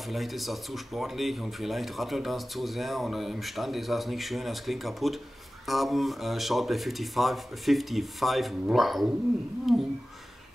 vielleicht ist das zu sportlich und vielleicht rattelt das zu sehr und im Stand ist das nicht schön, das klingt kaputt. Haben, äh, schaut bei 55, 55, wow,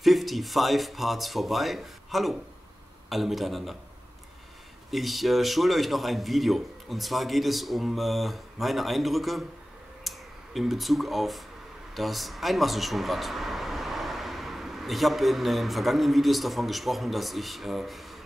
55 Parts vorbei. Hallo, alle miteinander. Ich äh, schulde euch noch ein Video und zwar geht es um äh, meine Eindrücke in Bezug auf das Einmassenschwungrad. Ich habe in den vergangenen Videos davon gesprochen, dass ich äh,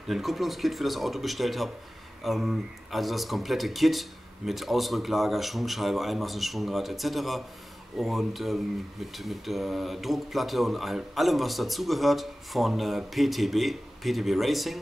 ein Kupplungskit für das Auto bestellt habe. Ähm, also das komplette Kit mit Ausrücklager, Schwungscheibe, Einmassenschwungrad etc. Und ähm, mit, mit äh, Druckplatte und all, allem, was dazugehört von äh, PTB, PTB Racing.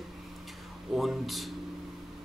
Und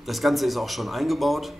das Ganze ist auch schon eingebaut.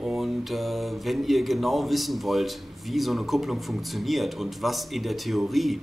Und äh, wenn ihr genau wissen wollt, wie so eine Kupplung funktioniert und was in der Theorie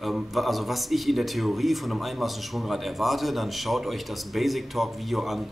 also was ich in der Theorie von einem Einmassenschwungrad erwarte, dann schaut euch das Basic Talk Video an,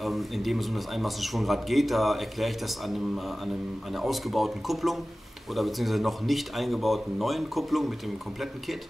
ähm, in dem es um das Einmassenschwungrad geht. Da erkläre ich das an, einem, äh, an, einem, einer ausgebauten Kupplung oder beziehungsweise noch nicht eingebauten neuen Kupplung mit dem kompletten Kit.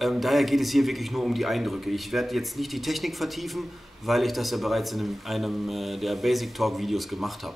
Ähm, daher geht es hier wirklich nur um die Eindrücke. Ich werde jetzt nicht die Technik vertiefen, weil ich das ja bereits in einem, einem äh, der Basic Talk Videos gemacht habe.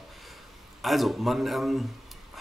Also, man ähm,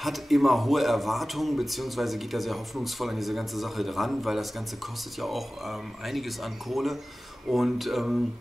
hat immer hohe Erwartungen, beziehungsweise geht da sehr hoffnungsvoll an diese ganze Sache dran, weil das Ganze kostet ja auch ähm, einiges an Kohle. Und ähm,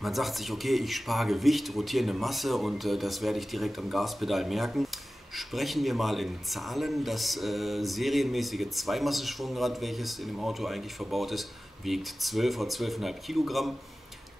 man sagt sich, okay, ich spare Gewicht, rotierende Masse und äh, das werde ich direkt am Gaspedal merken. Sprechen wir mal in Zahlen. Das äh, serienmäßige Zweimassenschwungrad, welches in dem Auto eigentlich verbaut ist, wiegt 12 oder 12,5 Kilogramm.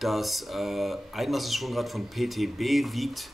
Das äh, Einmassenschwungrad von PTB wiegt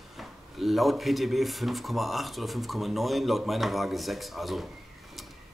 laut PTB 5,8 oder 5,9, laut meiner Waage 6, also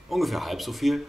ungefähr halb so viel.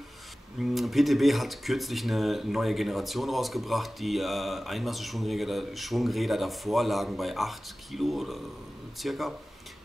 Mm, PTB hat kürzlich eine neue Generation rausgebracht. Die äh, Einmassenschwungräder Schwungräder davor lagen bei 8 Kilo oder circa.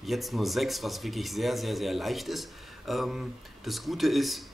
Jetzt nur 6, was wirklich sehr, sehr, sehr leicht ist. Ähm, das Gute ist,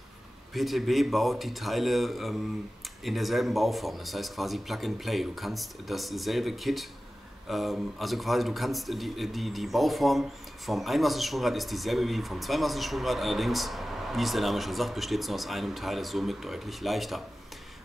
PTB baut die Teile ähm, in derselben Bauform, das heißt quasi Plug and Play. Du kannst dasselbe Kit also quasi du kannst die, die, die Bauform vom Einmassenschwungrad ist dieselbe wie vom Zweimassenschwungrad, allerdings, wie es der Name schon sagt, besteht es nur aus einem Teil, ist somit deutlich leichter.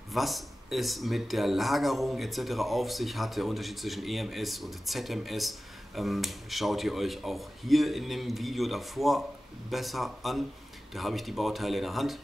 Was es mit der Lagerung etc. auf sich hat, der Unterschied zwischen EMS und ZMS, ähm, schaut ihr euch auch hier in dem Video davor besser an. Da habe ich die Bauteile in der Hand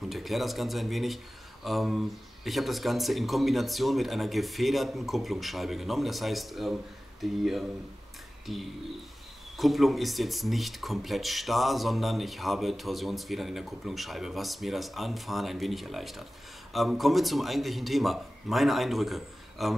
und erkläre das Ganze ein wenig. Ähm, ich habe das Ganze in Kombination mit einer gefederten Kupplungsscheibe genommen. Das heißt, ähm, die, ähm, die Kupplung ist jetzt nicht komplett starr, sondern ich habe Torsionsfedern in der Kupplungsscheibe, was mir das Anfahren ein wenig erleichtert. Ähm, kommen wir zum eigentlichen Thema. Meine Eindrücke.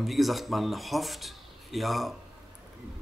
wie gesagt, man hofft, ja,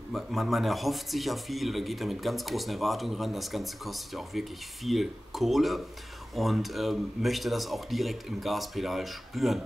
man, man erhofft sich ja viel oder geht da mit ganz großen Erwartungen ran. Das Ganze kostet ja auch wirklich viel Kohle und ähm, möchte das auch direkt im Gaspedal spüren.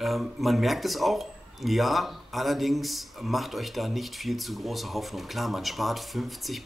Ähm, man merkt es auch, ja, allerdings macht euch da nicht viel zu große Hoffnung. Klar, man spart 50%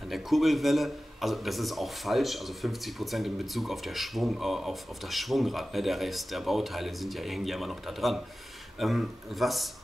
an der Kurbelwelle, also das ist auch falsch, also 50% in Bezug auf, der Schwung, auf, auf das Schwungrad. Ne? Der Rest der Bauteile sind ja irgendwie immer noch da dran. Ähm, was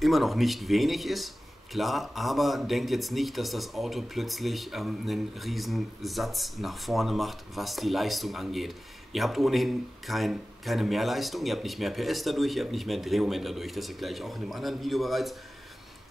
immer noch nicht wenig ist, Klar, aber denkt jetzt nicht, dass das Auto plötzlich ähm, einen riesen Satz nach vorne macht, was die Leistung angeht. Ihr habt ohnehin kein, keine Mehrleistung, ihr habt nicht mehr PS dadurch, ihr habt nicht mehr Drehmoment dadurch, das ist gleich auch in einem anderen Video bereits.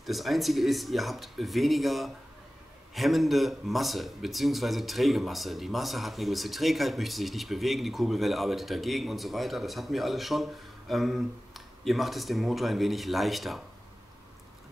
Das Einzige ist, ihr habt weniger hemmende Masse bzw. träge Masse. Die Masse hat eine gewisse Trägheit, möchte sich nicht bewegen, die Kurbelwelle arbeitet dagegen und so weiter. Das hatten wir alles schon. Ähm, ihr macht es dem Motor ein wenig leichter.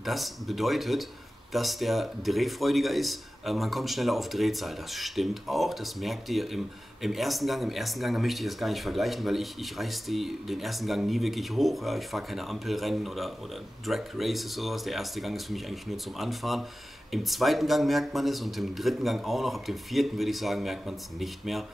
Das bedeutet, dass der drehfreudiger ist. Äh, man kommt schneller auf Drehzahl. Das stimmt auch. Das merkt ihr im, im ersten Gang. Im ersten Gang, da möchte ich das gar nicht vergleichen, weil ich, ich reiße den ersten Gang nie wirklich hoch. Ja, ich fahre keine Ampelrennen oder, oder Drag Races oder sowas. Der erste Gang ist für mich eigentlich nur zum Anfahren. Im zweiten Gang merkt man es und im dritten Gang auch noch. Ab dem vierten würde ich sagen, merkt man es nicht mehr.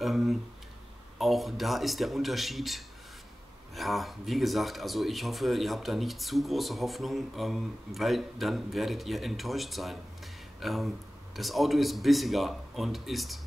Ähm, auch da ist der Unterschied ja, wie gesagt, also ich hoffe, ihr habt da nicht zu große Hoffnung, ähm, weil dann werdet ihr enttäuscht sein. Ähm, das Auto ist bissiger und ist,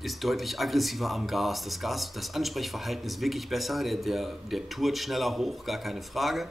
ist deutlich aggressiver am Gas. Das Gas, das Ansprechverhalten ist wirklich besser, der, der, der tourt schneller hoch, gar keine Frage.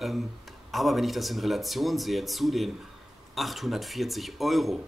Ähm, aber wenn ich das in Relation sehe zu den 840 Euro,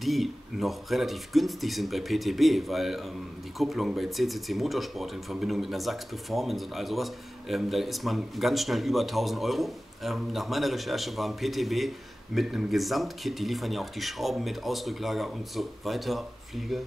die noch relativ günstig sind bei PTB, weil ähm, die Kupplung bei CCC Motorsport in Verbindung mit einer Sachs Performance und all sowas, ähm, da ist man ganz schnell über 1000 Euro. Ähm, nach meiner Recherche waren PTB mit einem Gesamtkit, die liefern ja auch die Schrauben mit, Ausrücklager und so weiter, Fliege,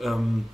ähm,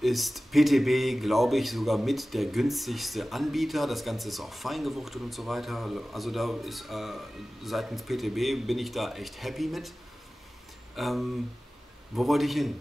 ist PTB, glaube ich, sogar mit der günstigste Anbieter. Das Ganze ist auch fein gewuchtet und so weiter. Also da ist äh, seitens PTB bin ich da echt happy mit. Ähm, wo wollte ich hin?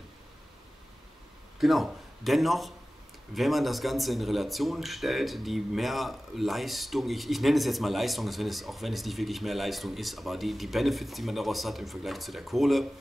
Genau. Dennoch, wenn man das Ganze in Relation stellt, die mehr Leistung, ich, ich nenne es jetzt mal Leistung, wenn es, auch wenn es nicht wirklich mehr Leistung ist, aber die, die Benefits, die man daraus hat im Vergleich zu der Kohle,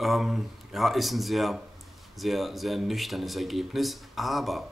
ähm, ja, ist ein sehr sehr, sehr nüchternes Ergebnis. Aber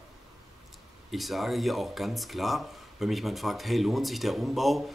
ich sage hier auch ganz klar, wenn mich jemand fragt, hey, lohnt sich der Umbau?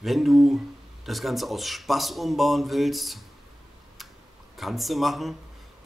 Wenn du das Ganze aus Spaß umbauen willst, kannst du machen.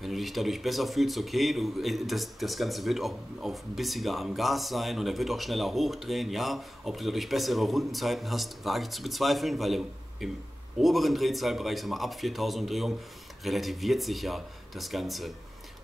Wenn du dich dadurch besser fühlst, okay, du, äh, das, das Ganze wird auch, auch bissiger am Gas sein und er wird auch schneller hochdrehen, ja. Ob du dadurch bessere Rundenzeiten hast, wage ich zu bezweifeln, weil im, im oberen Drehzahlbereich, sagen wir ab 4000 Umdrehungen, relativiert sich ja das Ganze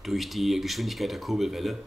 durch die Geschwindigkeit der Kurbelwelle.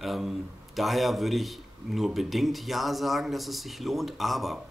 Ähm, daher würde ich nur bedingt Ja sagen, dass es sich lohnt, aber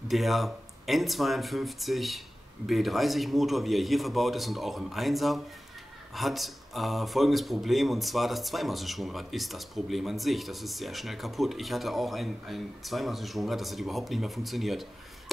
der N52 B30 Motor, wie er hier verbaut ist und auch im 1er, hat äh, folgendes Problem und zwar das Zweimassenschwungrad ist das Problem an sich. Das ist sehr schnell kaputt. Ich hatte auch ein, ein Zweimassenschwungrad, das hat überhaupt nicht mehr funktioniert.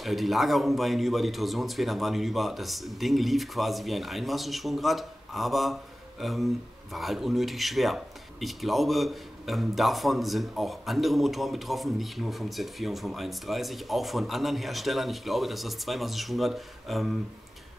Äh, die Lagerung war hinüber, die Torsionsfedern waren hinüber, das Ding lief quasi wie ein Einmassenschwungrad, aber ähm, war halt unnötig schwer. Ich glaube, ähm, davon sind auch andere Motoren betroffen, nicht nur vom Z4 und vom 130, auch von anderen Herstellern. Ich glaube, dass das Zweimassenschwungrad ähm,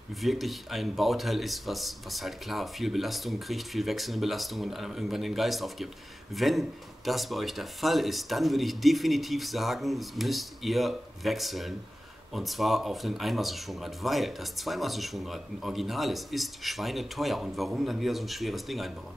wirklich ein Bauteil ist, was, was halt klar viel Belastung kriegt, viel wechselnde Belastung und einem irgendwann den Geist aufgibt. Wenn das bei euch der Fall ist, dann würde ich definitiv sagen, müsst ihr wechseln und zwar auf den Einmassenschwungrad, weil das Zweimassenschwungrad ein Original ist, ist schweineteuer. Und warum dann wieder so ein schweres Ding einbauen?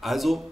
Also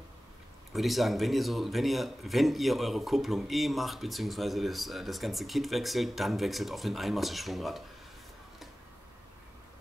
würde ich sagen, wenn ihr, so, wenn ihr, wenn ihr eure Kupplung eh macht, beziehungsweise das, äh, das ganze Kit wechselt, dann wechselt auf den Einmassenschwungrad.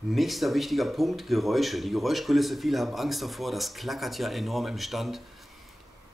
Nächster wichtiger Punkt, Geräusche. Die Geräuschkulisse, viele haben Angst davor, das klackert ja enorm im Stand.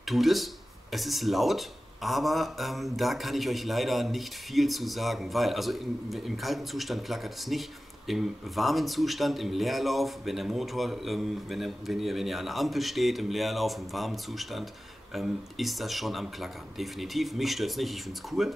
Tut es, es ist laut, aber ähm, da kann ich euch leider nicht viel zu sagen, weil, also im, im kalten Zustand klackert es nicht. Im warmen Zustand, im Leerlauf, wenn der Motor, ähm, wenn, der, wenn, ihr, wenn ihr an der Ampel steht, im Leerlauf, im warmen Zustand, ähm, ist das schon am Klackern. Definitiv. Mich stört es nicht, ich finde es cool.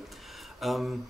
Ähm,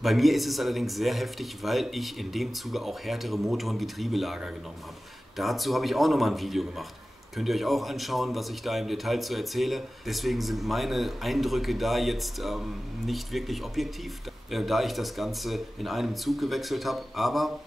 bei mir ist es allerdings sehr heftig, weil ich in dem Zuge auch härtere Motor- und Getriebelager genommen habe. Dazu habe ich auch nochmal ein Video gemacht. Könnt ihr euch auch anschauen, was ich da im Detail zu erzähle. Deswegen sind meine Eindrücke da jetzt ähm, nicht wirklich objektiv, äh, da ich das Ganze in einem Zug gewechselt habe. Aber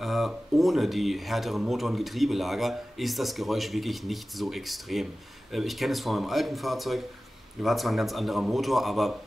äh, ohne die härteren Motor- und Getriebelager ist das Geräusch wirklich nicht so extrem. Äh, ich kenne es von meinem alten Fahrzeug. War zwar ein ganz anderer Motor, aber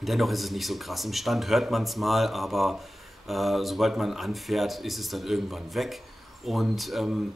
dennoch ist es nicht so krass. Im Stand hört man es mal, aber äh, sobald man anfährt, ist es dann irgendwann weg. Und ähm,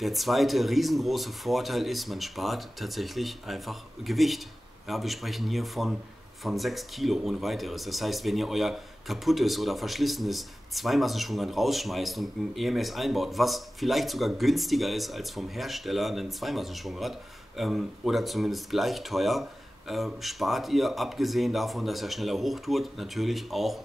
der zweite riesengroße Vorteil ist, man spart tatsächlich einfach Gewicht. Ja, wir sprechen hier von, von 6 Kilo ohne weiteres. Das heißt, wenn ihr euer kaputtes oder verschlissenes Zweimassenschwungrad rausschmeißt und ein EMS einbaut, was vielleicht sogar günstiger ist als vom Hersteller ein Zweimassenschwungrad ähm, oder zumindest gleich teuer, äh, spart ihr, abgesehen davon, dass er schneller hochtut, natürlich auch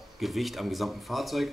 Gewicht am gesamten Fahrzeug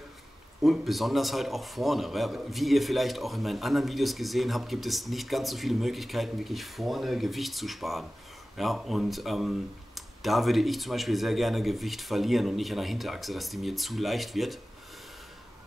und besonders halt auch vorne. Wie ihr vielleicht auch in meinen anderen Videos gesehen habt, gibt es nicht ganz so viele Möglichkeiten, wirklich vorne Gewicht zu sparen. Ja, und ähm, da würde ich zum Beispiel sehr gerne Gewicht verlieren und nicht an der Hinterachse, dass die mir zu leicht wird.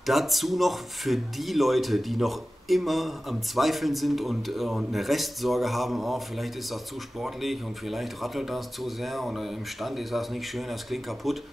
Dazu noch für die Leute, die noch immer am Zweifeln sind und, äh, und eine Restsorge haben, oh, vielleicht ist das zu sportlich und vielleicht rattelt das zu sehr und im Stand ist das nicht schön, das klingt kaputt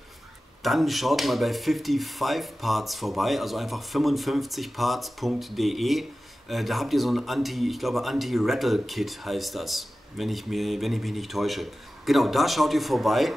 dann schaut mal bei 55 Parts vorbei, also einfach 55parts.de. Äh, da habt ihr so ein Anti, ich glaube Anti-Rattle-Kit heißt das, wenn ich, mir, wenn ich mich nicht täusche. Genau, da schaut ihr vorbei.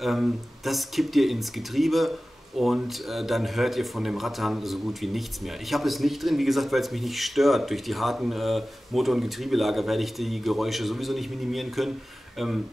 Ähm, das kippt ihr ins Getriebe und äh, dann hört ihr von dem Rattern so gut wie nichts mehr. Ich habe es nicht drin, wie gesagt, weil es mich nicht stört. Durch die harten äh, Motor- und Getriebelager werde ich die Geräusche sowieso nicht minimieren können. Ähm,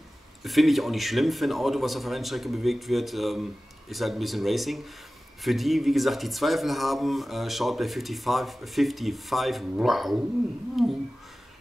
Finde ich auch nicht schlimm für ein Auto, was auf der Rennstrecke bewegt wird. Ähm, ist halt ein bisschen Racing. Für die, wie gesagt, die Zweifel haben, äh, schaut bei 55, 55, wow,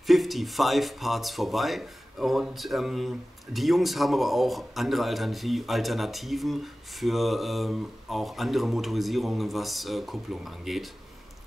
55 Parts vorbei. Und ähm, die Jungs haben aber auch andere Alternativen für ähm, auch andere Motorisierungen, was äh, Kupplung angeht.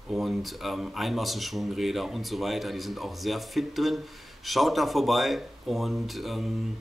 Und ähm, Einmassenschwungräder und so weiter, die sind auch sehr fit drin. Schaut da vorbei und, ähm,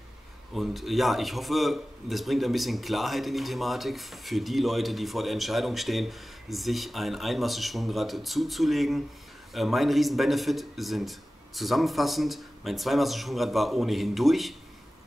und ja, ich hoffe, das bringt ein bisschen Klarheit in die Thematik für die Leute, die vor der Entscheidung stehen, sich ein Einmassenschwungrad zuzulegen. Äh, mein Riesenbenefit sind zusammenfassend, mein Zweimassenschwungrad war ohnehin durch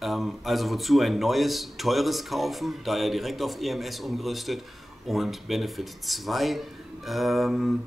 ähm, also wozu ein neues, teures kaufen, da er direkt auf EMS umgerüstet. Und Benefit 2, ähm,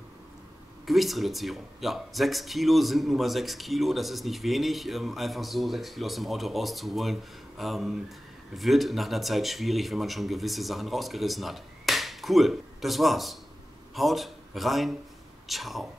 Gewichtsreduzierung. Ja, 6 Kilo sind nun mal 6 Kilo, das ist nicht wenig. Ähm, einfach so 6 Kilo aus dem Auto rauszuholen, ähm, wird nach einer Zeit schwierig, wenn man schon gewisse Sachen rausgerissen hat. Cool, das war's. Haut rein, ciao.